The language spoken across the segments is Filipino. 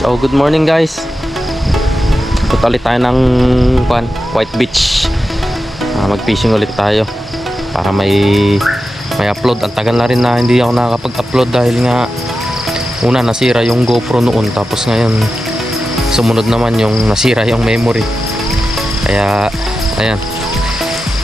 So, good morning guys. Punta tayo ng kwan, White Beach. Ah, mag-fishing ulit tayo para may may upload. Ang tagal na rin na hindi ako nakakapag-upload dahil nga una nasira yung GoPro noon tapos ngayon sumunod naman yung nasira yung memory. Kaya ayan.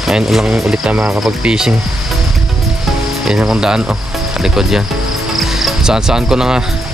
Ngayon lang ulit tayo makakapag-fishing. Yan yung daan oh, sa likod yan. Saan-saan ko na nga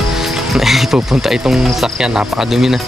ipupunta itong sakyan napakadumi na.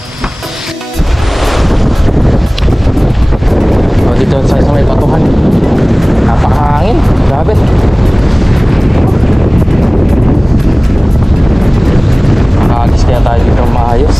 O dito sa isang may patuhan. Napakahangin. Grabe. Makakagis kaya tayo dito maayos.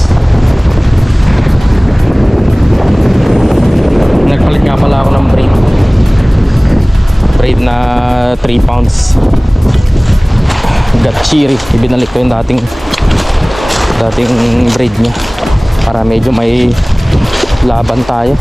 Nagpalit nga pala ako ng braid braid na 3 pounds. Gatchiri ibinalik ko yung dating dating braid niya. Para medyo may laban tayo.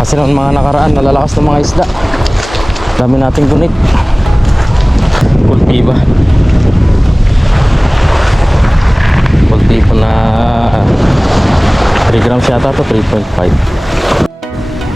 Kasi noon mga nakaraan nalalakas ng mga isda. Dami nating gunit kultiba. Kultibo na 3 grams yata to 3.5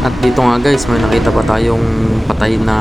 at dito nga guys may nakita pa tayong patay na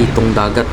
hitong dagat.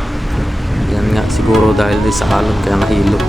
Yan nga siguro dahil sa alon kaya nahilo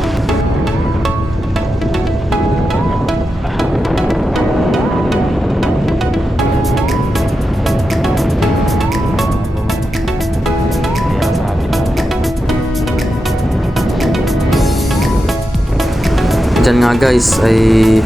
Diyan nga guys ay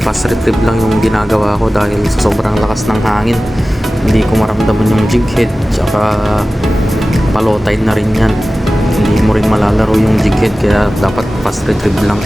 fast retrieve lang yung ginagawa ko dahil sa sobrang lakas ng hangin. Hindi ko maramdaman yung jig head tsaka palotide na rin yan. Hindi mo rin malalaro yung jig head kaya dapat fast retrieve lang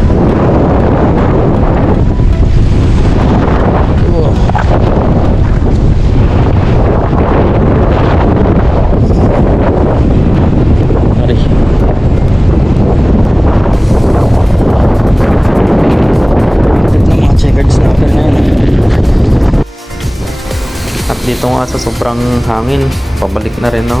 dito nga sa sobrang hangin, pabalik na rin no.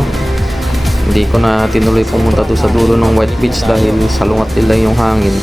Hindi ko na tinuloy pumunta doon sa dulo ng White Beach dahil salungat nila yung hangin.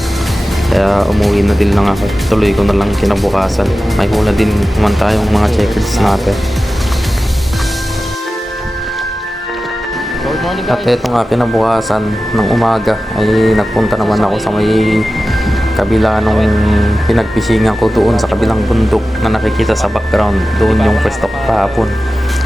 Kaya umuwi na din lang ako. Tuloy ko na lang kinabukasan. May hula din naman tayong mga checkered snapper. At ito nga kinabukasan ng umaga ay nagpunta naman ako sa may kabila nung pinagpisingan ko doon sa kabilang bundok na nakikita sa background doon yung pwesto kahapon.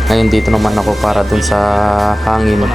Ngayon dito naman ako para doon sa hangin.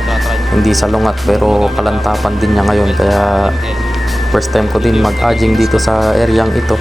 Hindi sa lungat pero kalantapan din niya ngayon. Kaya first time ko din mag-aging dito sa areang ito.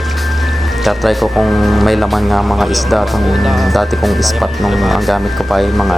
Kaya try ko kung may laman nga mga isda itong dati kong spot nung ang gamit ko pa ay mga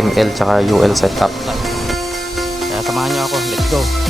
ML tsaka UL setup. Kaya samahan niyo ako. Let's go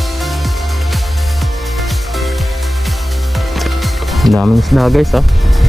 daming isda guys ha.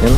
Yan.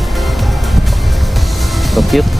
So cute.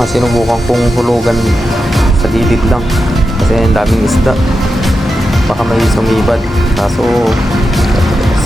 Nga sinubukan kong hulugan sa gilid lang. Kasi ang daming isda. Baka may sumibad. Kaso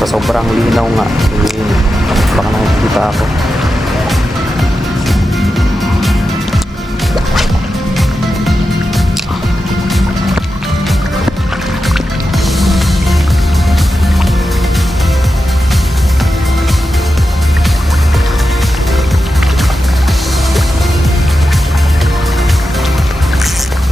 sa sobrang linaw nga eh, baka nakikita ako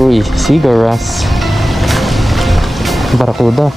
Uy, cigaras. Barakuda.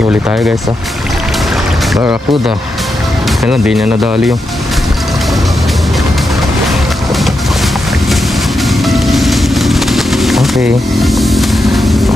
Huli tayo guys oh. Barakuda. Kailan di niya nadali yung Okay.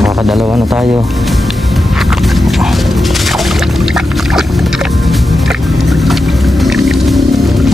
Makakadalawa na tayo.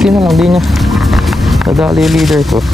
Sino lang din niya. Nadali yung leader ko.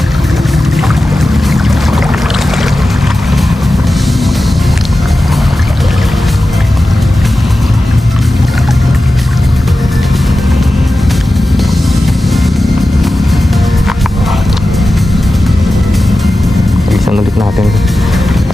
Isan ulit natin.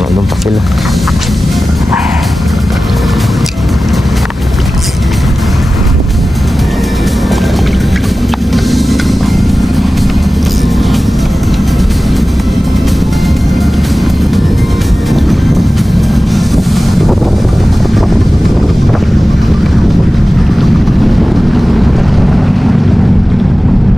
Ano doon pa sila.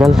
Patanggal.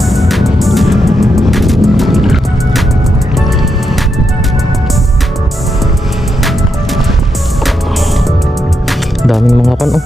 Daming mga kan oh.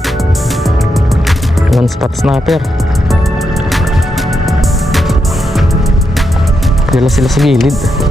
Spot snapper. Dila sila sa gilid.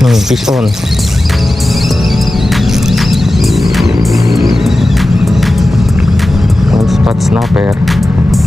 Hmm, fish on. One spot snapper.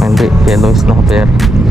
Hindi, yellow snapper.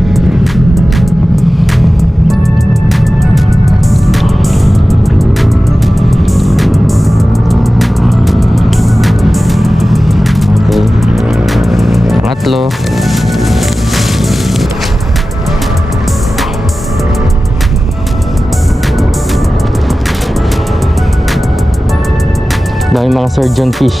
Mga surgeon fish.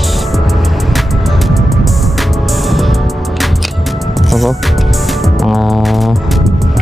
Ako. Mga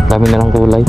dami na lang kulay.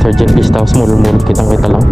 Surgeon fish tapos mulmul. Kitang kita lang.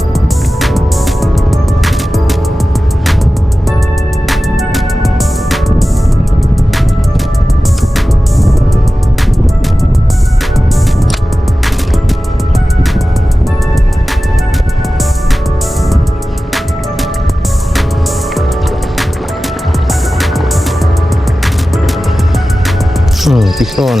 Piston.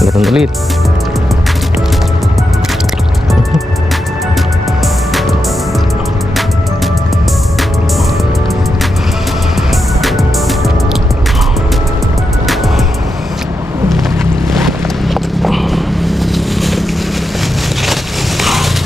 Ganun ulit.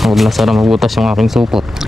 Huwag na sana mabutas yung aking supot.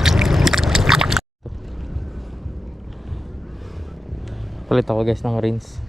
Palit ako guys ng rinse.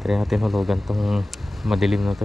Try natin hulugan tong madilim na to.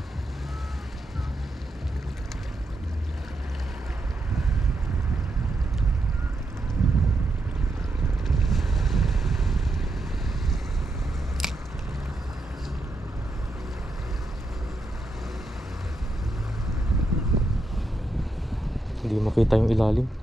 Hindi makita yung ilalim.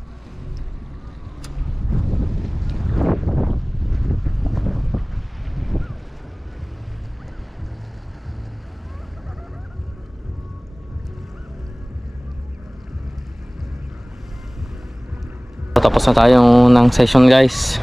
Tapos na tayo ng session guys.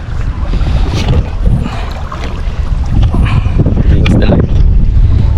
Brings the light.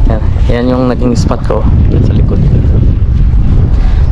Yan, yan yung naging spot ko dun sa likod.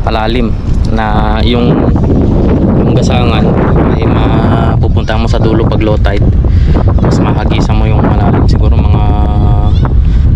Palalim na yung yung gasangan ay mapupunta mo sa dulo pag low tide. Tapos mahagisan mo yung malalim siguro mga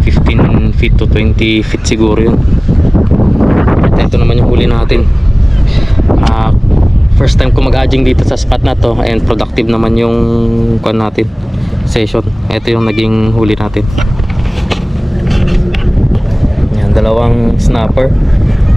15 feet to 20 feet siguro yun. Ito naman yung huli natin. Ah, first time ko mag-adjing dito sa spot na to. And productive naman yung kwan natin session. Ito yung naging huli natin. Yan dalawang snapper.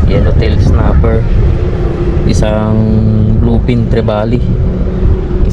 Yellowtail snapper. Isang bluefin trevally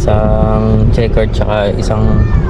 isang checkered tsaka isang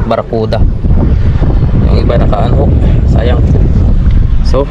barracuda. Yung iba naka-unhook. Sayang. So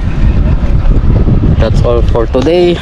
that's all for today.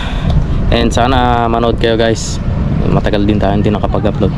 And sana manood kayo guys matagal din tayo hindi nakapag-upload.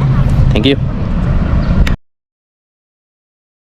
Thank you